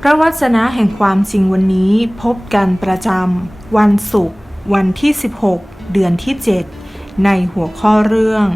พระวจนะแห่งความจริงวันนี้พบกันประจำวันศุกร์วันที่ 16 เดือนที่ 7 ในหัวข้อเรื่อง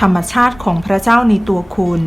ธรรมชาติของพระเจ้าในตัวคุณ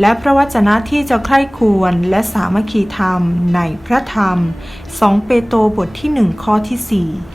และพระวจนะที่จะใคร่ควรและสามัคคีธรรมในพระธรรม 2 เปโตรบทที่ 1 ข้อที่ 4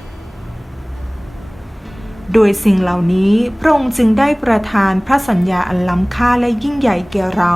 โดยสิ่งเหล่านี้พระองค์จึงได้ประทานพระสัญญาอันล้ำค่าและยิ่งใหญ่แก่เรา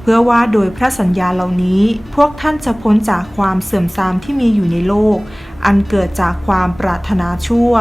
เพื่อว่าโดยพระสัญญาเหล่านี้ พวกท่านจะพ้นจากความเสื่อมทรามที่มีอยู่ในโลก อันเกิดจากความปรารถนาชั่ว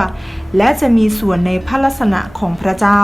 และจะมีส่วนในพระลักษณะของพระเจ้า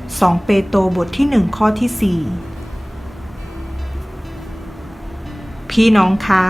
2 เปโตรบทที่ 1 ข้อที่ 4พี่น้องคะ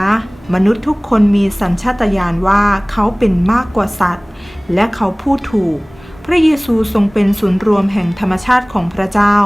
มนุษย์ทุกคนมีสัญชาตญาณว่าเขาเป็นมากกว่าสัตว์ และเขาพูดถูก พระเยซูทรงเป็นศูนย์รวมแห่งธรรมชาติของพระเจ้า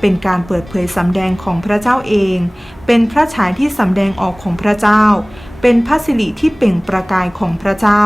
เป็นการเปิดเผยสำแดงของพระเจ้าเอง เป็นพระฉายที่สำแดงออกของพระเจ้า เป็นพระสิริที่เปล่งประกายของพระเจ้า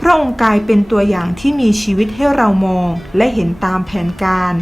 พระองค์กายเป็นตัวอย่างที่มีชีวิตให้เรามองและเห็นตามแผนการ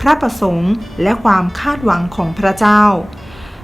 พระประสงค์และความคาดหวังของพระเจ้า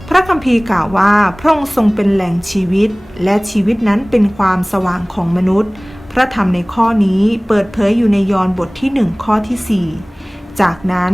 พระคัมภีร์กล่าวว่าพระองค์ทรงเป็นแหล่งชีวิต และชีวิตนั้นเป็นความสว่างของมนุษย์ พระธรรมในข้อนี้เปิดเผยอยู่ในยอห์นบทที่ 1 ข้อที่ 4 จากนั้น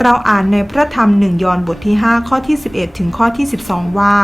เราอ่านในพระธรรมหนึ่งยอห์นบทที่ 5 ข้อที่ 11 ถึงข้อที่ 12 ว่า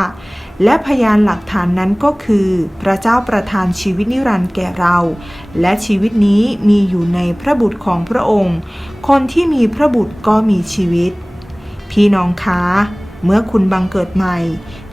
และพยานหลักฐานนั้นก็คือ พระเจ้าประทานชีวิตนิรันดร์แก่เรา และชีวิตนี้มีอยู่ในพระบุตรของพระองค์ คนที่มีพระบุตรก็มีชีวิต พี่น้องคะ เมื่อคุณบังเกิดใหม่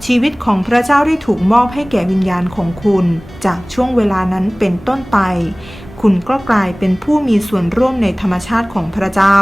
ชีวิตของพระเจ้าได้ถูกมอบให้แก่วิญญาณของคุณ จากช่วงเวลานั้นเป็นต้นไป คุณก็กลายเป็นผู้มีส่วนร่วมในธรรมชาติของพระเจ้า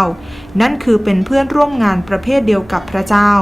นั่นคือเป็นเพื่อนร่วมงานประเภทเดียวกับพระเจ้า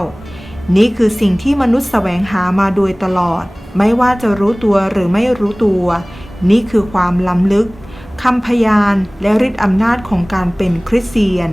นี่คือสิ่งที่มนุษย์แสวงหามาโดยตลอด ไม่ว่าจะรู้ตัวหรือไม่รู้ตัว นี่คือความล้ำลึกคำพยานและฤทธิอำนาจของการเป็นคริสเตียน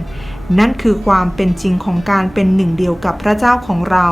นั่นคือความเป็นจริงของการเป็นหนึ่งเดียวกับพระเจ้าของเรา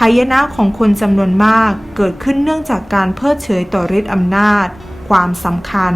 หายนะของคนจำนวนมากเกิดขึ้นเนื่องจากการเพิดเฉยต่อฤทธิอำนาจ ความสำคัญ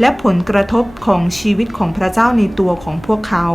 และผลกระทบของชีวิตของพระเจ้าในตัวของพวกเขา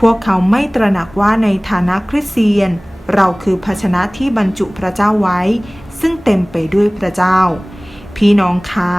พวกเขาไม่ตระหนักว่าในฐานะคริสเตียน เราคือภาชนะที่บรรจุพระเจ้าไว้ ซึ่งเต็มไปด้วยพระเจ้า พี่น้องคะ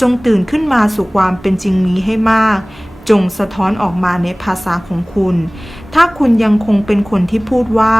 จงตื่นขึ้นมาสู่ความเป็นจริงนี้ให้มาก จงสะท้อนออกมาในภาษาของคุณ ถ้าคุณยังคงเป็นคนที่พูดว่า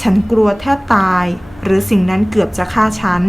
ฉันกลัวแทบตาย หรือสิ่งนั้นเกือบจะฆ่าฉัน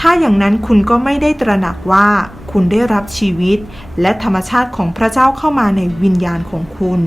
ถ้าอย่างนั้นคุณก็ไม่ได้ตระหนักว่าคุณได้รับชีวิต และธรรมชาติของพระเจ้าเข้ามาในวิญญาณของคุณ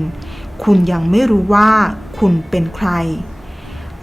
คุณยังไม่รู้ว่าคุณเป็นใคร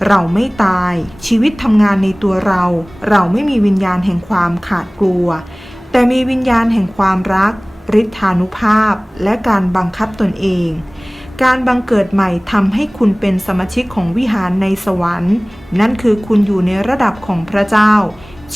เราไม่ตาย ชีวิตทำงานในตัวเรา เราไม่มีวิญญาณแห่งความขาดกลัว แต่มีวิญญาณแห่งความรัก ฤทธานุภาพ และการบังคับตนเอง การบังเกิดใหม่ทำให้คุณเป็นสมาชิกของวิหารในสวรรค์ นั่นคือคุณอยู่ในระดับของพระเจ้า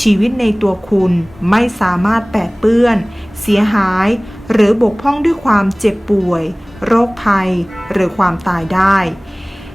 ชีวิตในตัวคุณไม่สามารถแปดเปื้อน เสียหาย หรือบกพร่องด้วยความเจ็บป่วย โรคภัย หรือความตายได้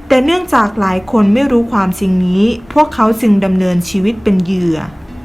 แต่เนื่องจากหลายคนไม่รู้ความจริงนี้ พวกเขาจึงดำเนินชีวิตเป็นเหยื่อ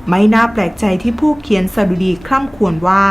ไม่น่าแปลกใจที่ผู้เขียนสดุดีคร่ำควรว่า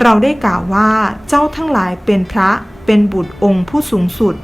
เราได้กล่าวว่าเจ้าทั้งหลายเป็นพระเป็นบุตรองค์ผู้สูงสุด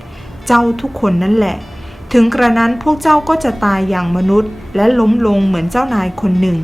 เจ้าทุกคนนั่นแหละ ถึงกระนั้นพวกเจ้าก็จะตายอย่างมนุษย์ และล้มลงเหมือนเจ้านายคนหนึ่ง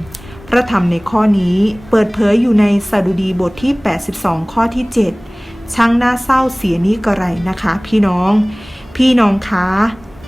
พระธรรมในข้อนี้เปิดเผยอยู่ในสดุดีบทที่ 82 ข้อที่ 7 ช่างน่าเศร้าเสียนี้กระไรนะคะ พี่น้อง พี่น้องคะ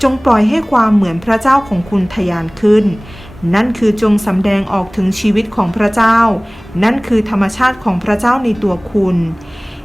จงปล่อยให้ความเหมือนพระเจ้าของคุณทยานขึ้น นั่นคือจงสำแดงออกถึงชีวิตของพระเจ้า นั่นคือธรรมชาติของพระเจ้าในตัวคุณ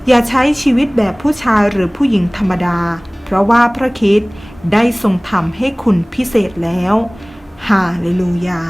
อย่าใช้ชีวิตแบบผู้ชายหรือผู้หญิงธรรมดา เพราะว่าพระคิดได้ทรงทำให้คุณพิเศษแล้วฮาเลลูยา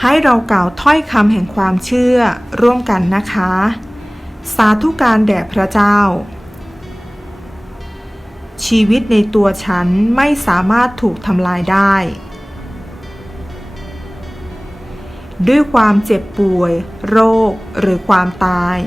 ให้เรากล่าวถ้อยคำแห่งความเชื่อร่วมกันนะคะ สาธุการแด่พระเจ้า ชีวิตในตัวฉันไม่สามารถถูกทำลายได้ ด้วยความเจ็บป่วย โรคหรือความตาย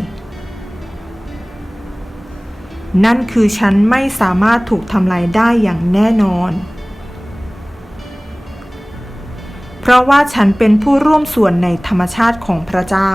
นั่นคือฉันไม่สามารถถูกทำลายได้อย่างแน่นอน เพราะว่าฉันเป็นผู้ร่วมส่วนในธรรมชาติของพระเจ้า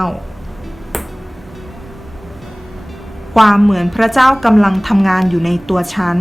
ความเหมือนพระเจ้ากำลังทำงานอยู่ในตัวฉัน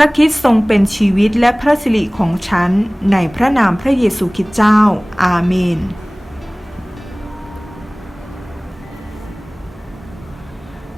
ระคริสต์ทรงเป็นชีวิตและพระสิริของฉัน ในพระนามพระเยซูคริสต์เจ้า อาเมน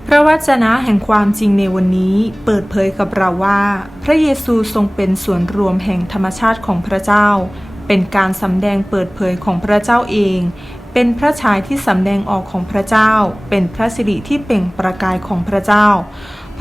พระวจนะแห่งความจริงในวันนี้เปิดเผยกับเราว่า พระเยซูทรงเป็นส่วนรวมแห่งธรรมชาติของพระเจ้า เป็นการสำแดงเปิดเผยของพระเจ้าเอง เป็นพระฉายที่สำแดงออกของพระเจ้า เป็นพระสิริที่เปล่งประกายของพระเจ้า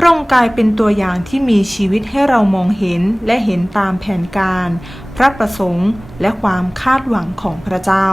พระองค์กลายเป็นตัวอย่างที่มีชีวิตให้เรามองเห็นและเห็นตามแผนการ พระประสงค์และความคาดหวังของพระเจ้า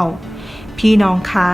พี่น้องคะ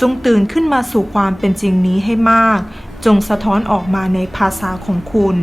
จงตื่นขึ้นมาสู่ความเป็นจริงนี้ให้มาก จงสะท้อนออกมาในภาษาของคุณ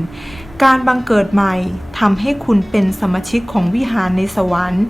การบังเกิดใหม่ทำให้คุณเป็นสมาชิกของวิหารในสวรรค์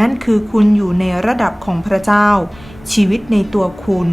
นั่นคือคุณอยู่ในระดับของพระเจ้า ชีวิตในตัวคุณ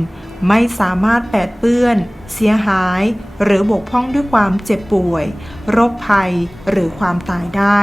ไม่สามารถแปดเปื้อน เสียหาย หรือบกพร่องด้วยความเจ็บป่วย โรคภัย หรือความตายได้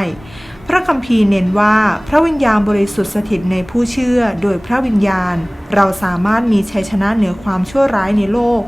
พระคัมภีร์เน้นว่าพระวิญญาณบริสุทธิ์สถิตในผู้เชื่อ โดยพระวิญญาณ เราสามารถมีชัยชนะเหนือความชั่วร้ายในโลก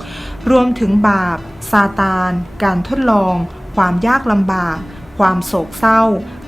รวมถึงบาป ซาตาน การทดลอง ความยากลำบาก ความโศกเศร้า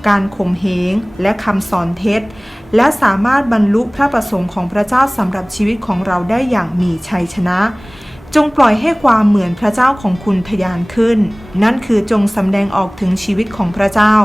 การข่มเหงและคำสอนเท็จ และสามารถบรรลุพระประสงค์ของพระเจ้าสำหรับชีวิตของเราได้อย่างมีชัยชนะ จงปล่อยให้ความเหมือนพระเจ้าของคุณทะยานขึ้น นั่นคือจงสำแดงออกถึงชีวิตของพระเจ้า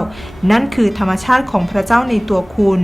นั่นคือธรรมชาติของพระเจ้าในตัวคุณ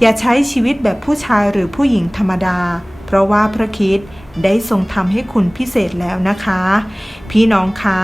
อย่าใช้ชีวิตแบบผู้ชายหรือผู้หญิงธรรมดา ราะว่าพระคิดได้ทรงทำให้คุณพิเศษแล้วนะคะ พี่น้องคะ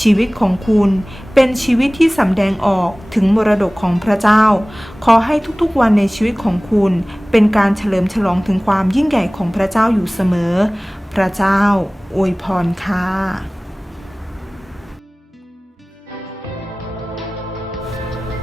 ชีวิตของคุณเป็นชีวิตที่สำแดงออกถึงมรดกของพระเจ้า ขอให้ทุกๆวันในชีวิตของคุณ เป็นการเฉลิมฉลองถึงความยิ่งใหญ่ของพระเจ้าอยู่เสมอ พระเจ้าอวยพรค่ะ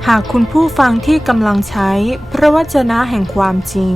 หากคุณผู้ฟังที่กำลังใช้พระวจนะแห่งความจริง